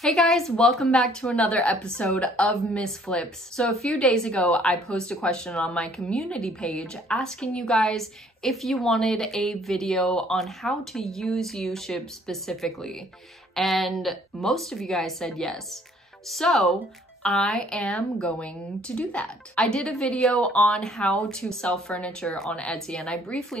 Hey guys, welcome back to another episode of Miss Flips. So a few days ago, I posted a question on my community page asking you guys if you wanted a video on how to use UShip specifically. And most of you guys said yes. So I am going to do that. I did a video on how to sell furniture on Etsy and I briefly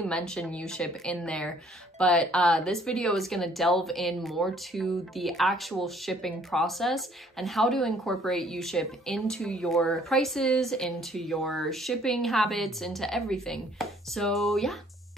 mentioned UShip in there, but uh, this video is gonna delve in more to the actual shipping process and how to incorporate UShip into your prices, into your shipping habits, into everything. So yeah,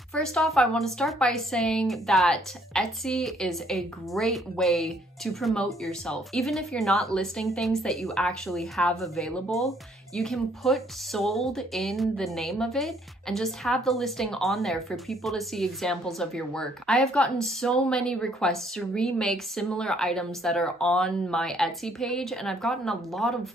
First off, I want to start by saying that Etsy is a great way to promote yourself. Even if you're not listing things that you actually have available, you can put sold in the name of it and just have the listing on there for people to see examples of your work. I have gotten so many requests to remake similar items that are on my Etsy page and I've gotten a lot of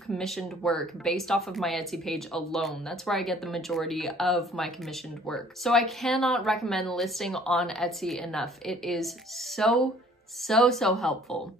commissioned work based off of my Etsy page alone. That's where I get the majority of my commissioned work. So I cannot recommend listing on Etsy enough. It is so, so, so helpful.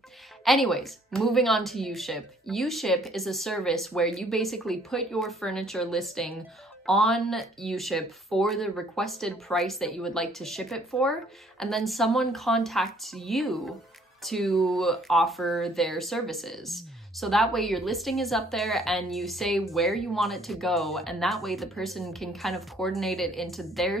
Anyways, moving on to UShip. UShip is a service where you basically put your furniture listing on UShip for the requested price that you would like to ship it for, and then someone contacts you to offer their services. So that way your listing is up there and you say where you want it to go and that way the person can kind of coordinate it into their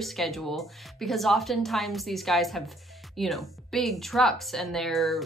schedule because oftentimes these guys have, you know, big trucks and they're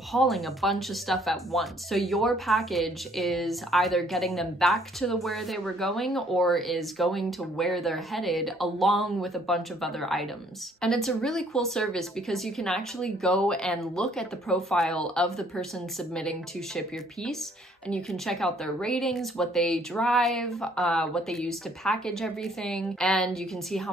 hauling a bunch of stuff at once. So your package is either getting them back to the where they were going or is going to where they're headed along with a bunch of other items. And it's a really cool service because you can actually go and look at the profile of the person submitting to ship your piece and you can check out their ratings, what they drive, uh, what they use to package everything, and you can see how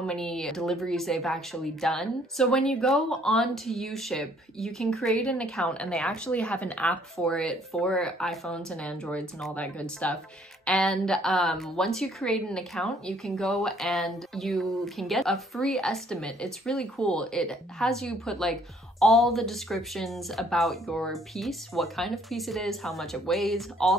many deliveries they've actually done. So when you go on to UShip, you can create an account and they actually have an app for it for iPhones and Androids and all that good stuff. And um, once you create an account, you can go and you can get a free estimate. It's really cool. It has you put like all the descriptions about your piece, what kind of piece it is, how much it weighs, all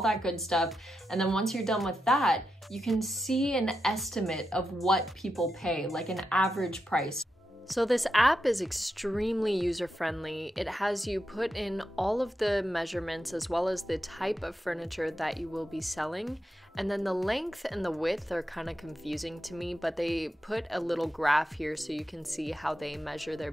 that good stuff. And then once you're done with that, you can see an estimate of what people pay, like an average price. So this app is extremely user-friendly. It has you put in all of the measurements as well as the type of furniture that you will be selling. And then the length and the width are kind of confusing to me, but they put a little graph here so you can see how they measure their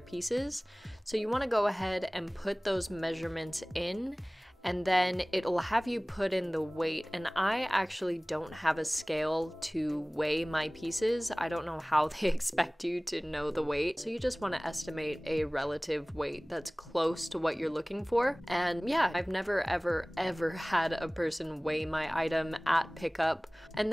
pieces. So you want to go ahead and put those measurements in and then it'll have you put in the weight. And I actually don't have a scale to weigh my pieces. I don't know how they expect you to know the weight. So you just want to estimate a relative weight that's close to what you're looking for. And yeah, I've never, ever, ever had a person weigh my item at pickup. And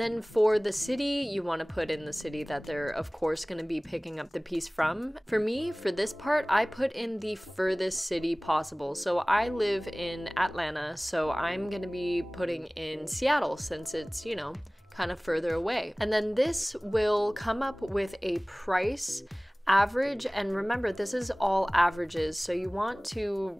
then for the city, you want to put in the city that they're, of course, going to be picking up the piece from. For me, for this part, I put in the furthest city possible. So I live in Atlanta Atlanta, so I'm gonna be putting in Seattle since it's, you know, kind of further away. And then this will come up with a price average and remember this is all averages so you want to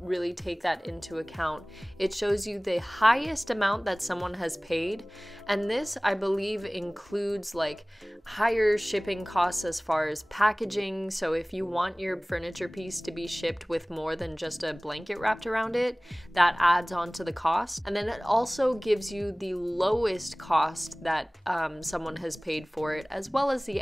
really take that into account. It shows you the highest amount that someone has paid and this i believe includes like higher shipping costs as far as packaging so if you want your furniture piece to be shipped with more than just a blanket wrapped around it that adds on to the cost. And then it also gives you the lowest cost that um, someone has paid for it as well as the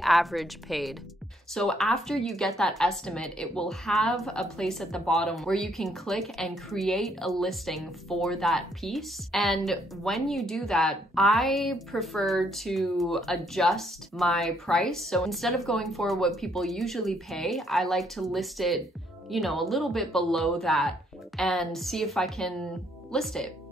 average paid so after you get that estimate, it will have a place at the bottom where you can click and create a listing for that piece. And when you do that, I prefer to adjust my price. So instead of going for what people usually pay, I like to list it, you know, a little bit below that and see if I can list it.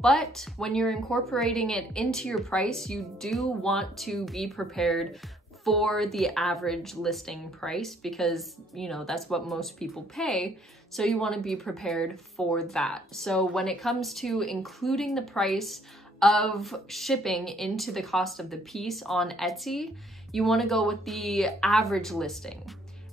But when you're incorporating it into your price, you do want to be prepared for the average listing price because, you know, that's what most people pay. So you want to be prepared for that. So when it comes to including the price of shipping into the cost of the piece on Etsy, you want to go with the average listing.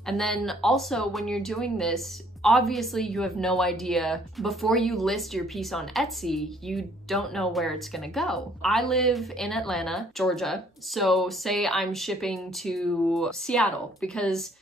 And then also when you're doing this, obviously you have no idea before you list your piece on Etsy, you don't know where it's gonna go. I live in Atlanta, Georgia, so say I'm shipping to Seattle because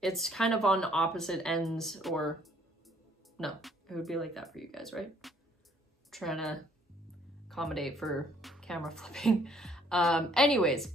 it's kind of on opposite ends or no, it would be like that for you guys, right? trying to accommodate for camera flipping. Um, anyways,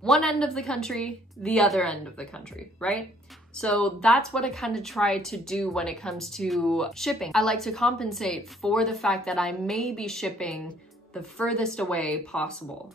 one end of the country, the other end of the country, right? So that's what I kind of try to do when it comes to shipping. I like to compensate for the fact that I may be shipping the furthest away possible.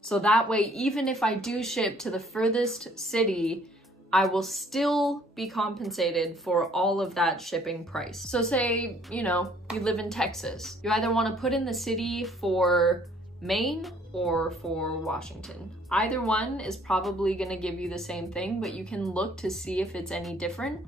So that way, even if I do ship to the furthest city, I will still be compensated for all of that shipping price. So say, you know, you live in Texas. You either want to put in the city for Maine or for Washington. Either one is probably going to give you the same thing, but you can look to see if it's any different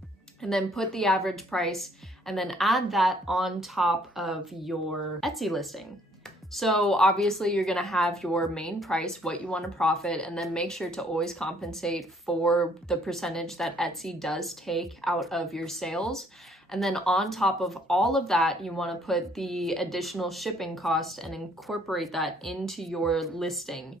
and then put the average price and then add that on top of your Etsy listing. So obviously you're gonna have your main price, what you wanna profit, and then make sure to always compensate for the percentage that Etsy does take out of your sales. And then on top of all of that, you wanna put the additional shipping cost and incorporate that into your listing.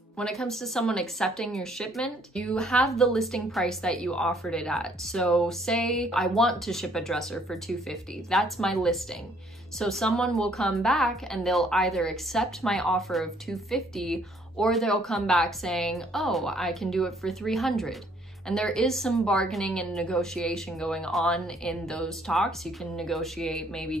When it comes to someone accepting your shipment, you have the listing price that you offered it at. So say I want to ship a dresser for 250. That's my listing. So someone will come back and they'll either accept my offer of 250 or they'll come back saying, "Oh, I can do it for 300." And there is some bargaining and negotiation going on in those talks. You can negotiate maybe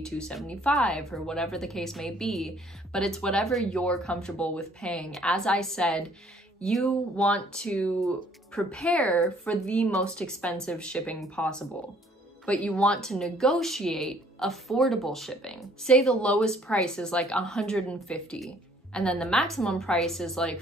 275 or whatever the case may be, but it's whatever you're comfortable with paying. As I said, you want to prepare for the most expensive shipping possible, but you want to negotiate affordable shipping. Say the lowest price is like 150 and then the maximum price is like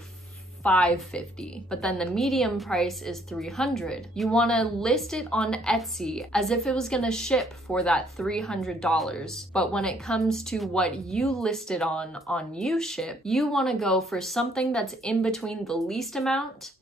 550 but then the medium price is 300 you want to list it on etsy as if it was going to ship for that $300 but when it comes to what you listed on on uship you want to go for something that's in between the least amount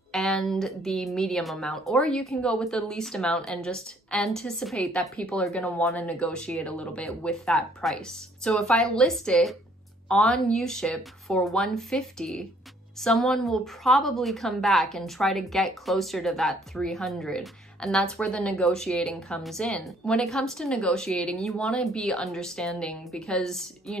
and the medium amount or you can go with the least amount and just anticipate that people are going to want to negotiate a little bit with that price so if i list it on uship for 150 someone will probably come back and try to get closer to that 300 and that's where the negotiating comes in. When it comes to negotiating, you want to be understanding because, you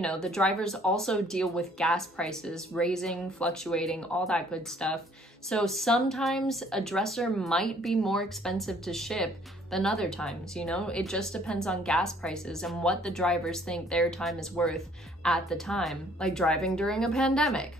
know, the drivers also deal with gas prices, raising, fluctuating, all that good stuff. So sometimes a dresser might be more expensive to ship than other times, you know? It just depends on gas prices and what the drivers think their time is worth at the time. Like driving during a pandemic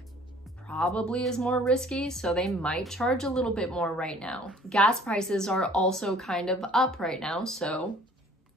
probably is more risky, so they might charge a little bit more right now. Gas prices are also kind of up right now, so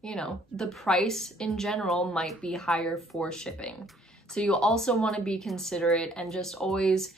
you know, the price in general might be higher for shipping. So you also want to be considerate and just always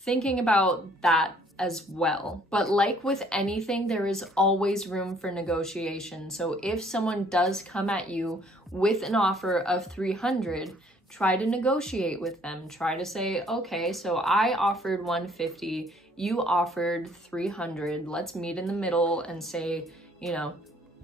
thinking about that as well. But like with anything, there is always room for negotiation. So if someone does come at you with an offer of 300, try to negotiate with them. Try to say, okay, so I offered 150, you offered 300. Let's meet in the middle and say, you know,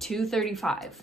235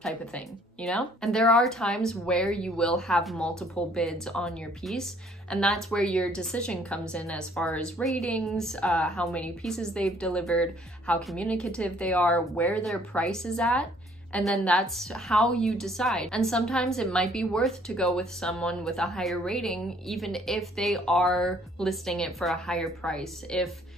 type of thing, you know? And there are times where you will have multiple bids on your piece, and that's where your decision comes in as far as ratings, uh, how many pieces they've delivered, how communicative they are, where their price is at and then that's how you decide. And sometimes it might be worth to go with someone with a higher rating, even if they are listing it for a higher price. If,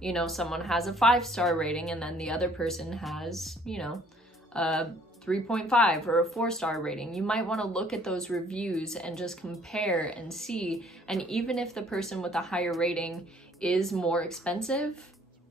you know, someone has a five star rating and then the other person has, you know, a 3.5 or a four star rating, you might want to look at those reviews and just compare and see. And even if the person with a higher rating is more expensive,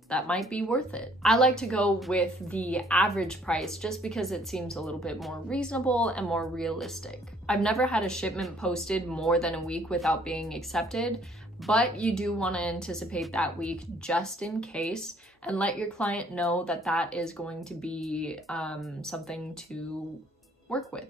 that might be worth it. I like to go with the average price just because it seems a little bit more reasonable and more realistic. I've never had a shipment posted more than a week without being accepted, but you do want to anticipate that week just in case and let your client know that that is going to be um, something to work with.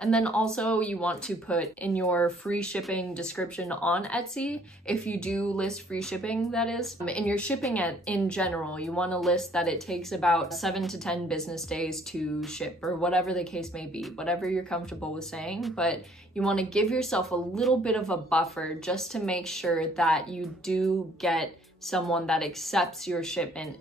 And then also you want to put in your free shipping description on Etsy, if you do list free shipping, that is. Um, in your shipping at, in general, you want to list that it takes about seven to 10 business days to ship or whatever the case may be, whatever you're comfortable with saying. But you want to give yourself a little bit of a buffer just to make sure that you do get someone that accepts your shipment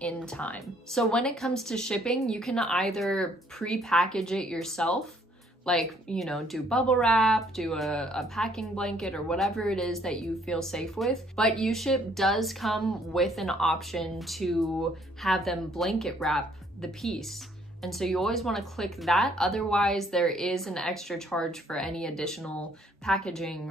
in time. So when it comes to shipping, you can either pre-package it yourself, like, you know, do bubble wrap, do a, a packing blanket or whatever it is that you feel safe with. But UShip does come with an option to have them blanket wrap the piece. And so you always want to click that. Otherwise, there is an extra charge for any additional packaging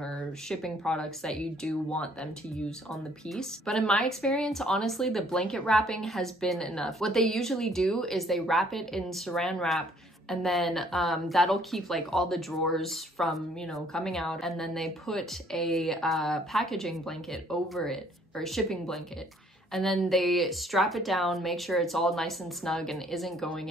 or shipping products that you do want them to use on the piece. But in my experience, honestly, the blanket wrapping has been enough. What they usually do is they wrap it in saran wrap and then um, that'll keep like all the drawers from, you know, coming out. And then they put a uh, packaging blanket over it or a shipping blanket and then they strap it down, make sure it's all nice and snug and isn't going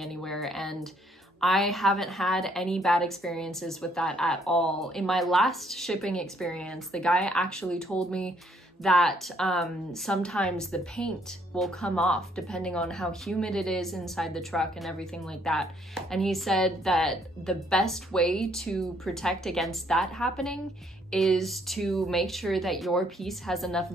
anywhere. And I haven't had any bad experiences with that at all. In my last shipping experience, the guy actually told me that um, sometimes the paint will come off depending on how humid it is inside the truck and everything like that. And he said that the best way to protect against that happening is to make sure that your piece has enough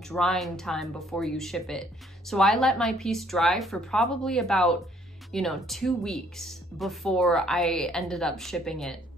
drying time before you ship it. So I let my piece dry for probably about, you know, two weeks before I ended up shipping it,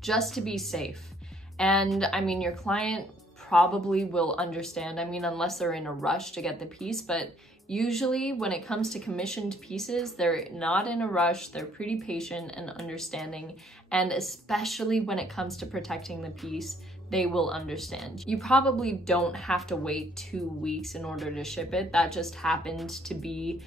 just to be safe. And I mean, your client probably will understand. I mean, unless they're in a rush to get the piece, but usually when it comes to commissioned pieces, they're not in a rush, they're pretty patient and understanding. And especially when it comes to protecting the piece, they will understand. You probably don't have to wait two weeks in order to ship it. That just happened to be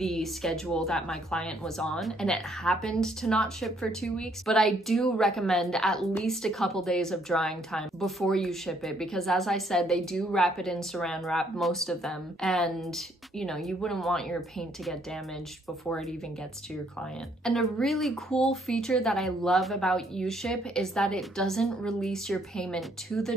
the schedule that my client was on and it happened to not ship for two weeks. But I do recommend at least a couple days of drying time before you ship it because as I said, they do wrap it in saran wrap, most of them. And you know, you wouldn't want your paint to get damaged before it even gets to your client. And a really cool feature that I love about UShip is that it doesn't release your payment to the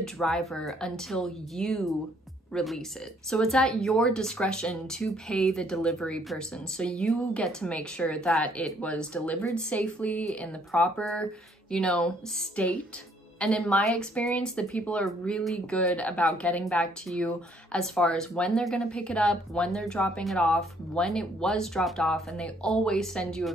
driver until you release it. So it's at your discretion to pay the delivery person. So you get to make sure that it was delivered safely in the proper, you know, state and in my experience, the people are really good about getting back to you as far as when they're gonna pick it up, when they're dropping it off, when it was dropped off, and they always send you a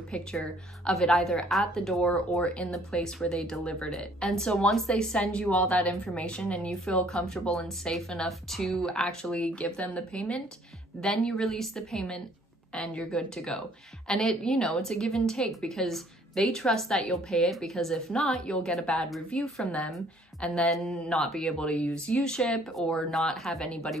picture of it either at the door or in the place where they delivered it. And so once they send you all that information and you feel comfortable and safe enough to actually give them the payment, then you release the payment and you're good to go. And it, you know, it's a give and take because they trust that you'll pay it because if not, you'll get a bad review from them and then not be able to use UShip or not have anybody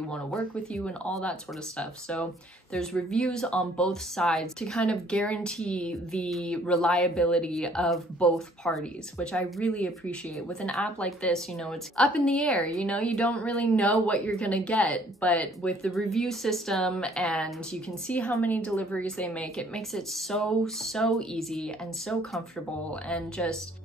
want to work with you and all that sort of stuff. So there's reviews on both sides to kind of guarantee the reliability of both parties, which I really appreciate. With an app like this, you know, it's up in the air, you know, you don't really know what you're gonna get, but with the review system and you can see how many deliveries they make, it makes it so, so easy and so comfortable and just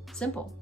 simple.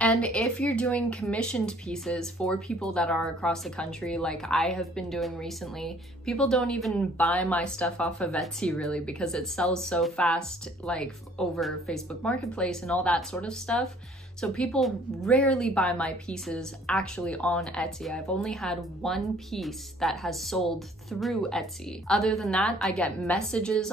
And if you're doing commissioned pieces for people that are across the country, like I have been doing recently, people don't even buy my stuff off of Etsy really because it sells so fast, like over Facebook Marketplace and all that sort of stuff. So people rarely buy my pieces actually on Etsy. I've only had one piece that has sold through Etsy. Other than that, I get messages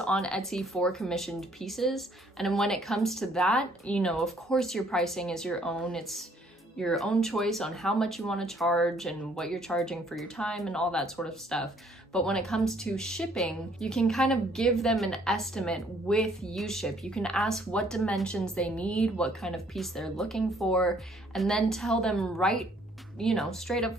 on Etsy for commissioned pieces. And when it comes to that, you know, of course your pricing is your own. It's your own choice on how much you want to charge and what you're charging for your time and all that sort of stuff. But when it comes to shipping, you can kind of give them an estimate with UShip. You can ask what dimensions they need, what kind of piece they're looking for, and then tell them right, you know, straight up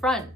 front,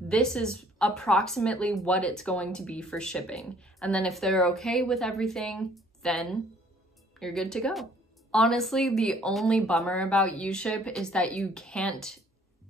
this is approximately what it's going to be for shipping. And then if they're okay with everything, then you're good to go. Honestly, the only bummer about UShip is that you can't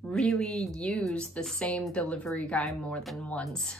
really use the same delivery guy more than once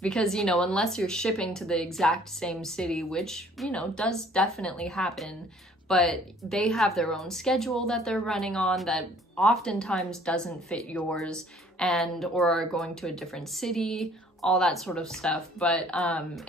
because you know unless you're shipping to the exact same city which you know does definitely happen but they have their own schedule that they're running on that oftentimes doesn't fit yours and or are going to a different city, all that sort of stuff. But um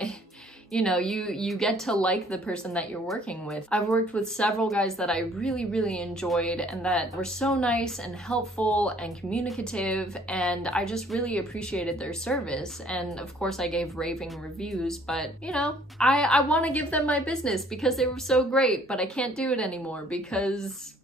you know, you you get to like the person that you're working with. I've worked with several guys that I really really enjoyed and that were so nice and helpful and communicative and I just really appreciated their service. And of course I gave raving reviews, but you know, I I want to give them my business because they were so great, but I can't do it anymore because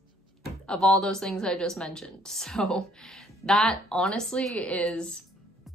of all those things I just mentioned. So that honestly is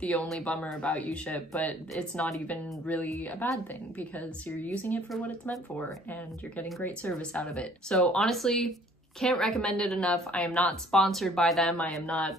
the only bummer about UShip, but it's not even really a bad thing because you're using it for what it's meant for and you're getting great service out of it. So honestly, can't recommend it enough. I am not sponsored by them. I am not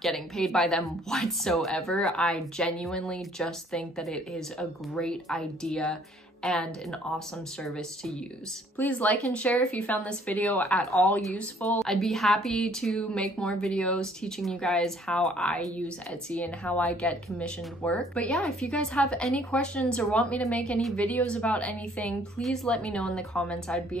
getting paid by them whatsoever. I genuinely just think that it is a great idea and an awesome service to use. Please like and share if you found this video at all useful. I'd be happy to make more videos teaching you guys how I use Etsy and how I get commissioned work. But yeah, if you guys have any questions or want me to make any videos about anything, please let me know in the comments. I'd be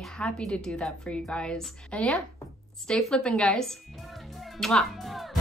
happy to do that for you guys. And yeah, stay flipping guys. Mwah.